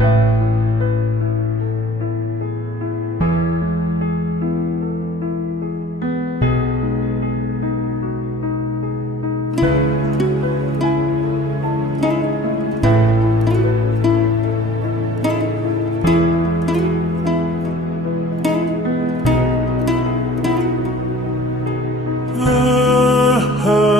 আমার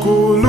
সকল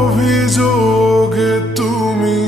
অভিযোগে তুমি,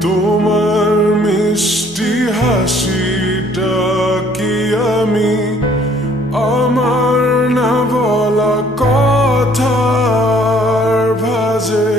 তোমার কি আমি? আমার না বলা ভাজে,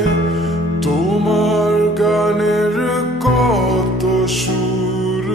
তোমার গানের কত সুর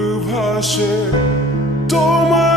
তোমায়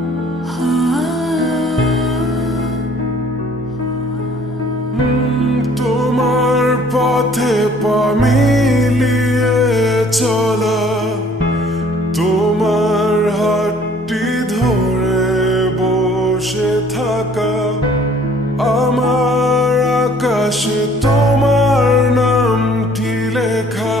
আকাশে তোমার নামটি লেখা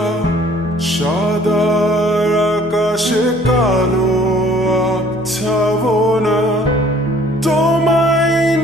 সাদার আকাশে কালো আচ্ছাবনা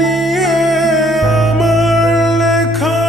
নিয়ে আমার লেখা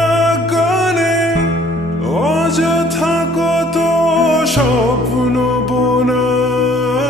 অযথা কত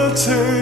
আছে।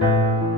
Música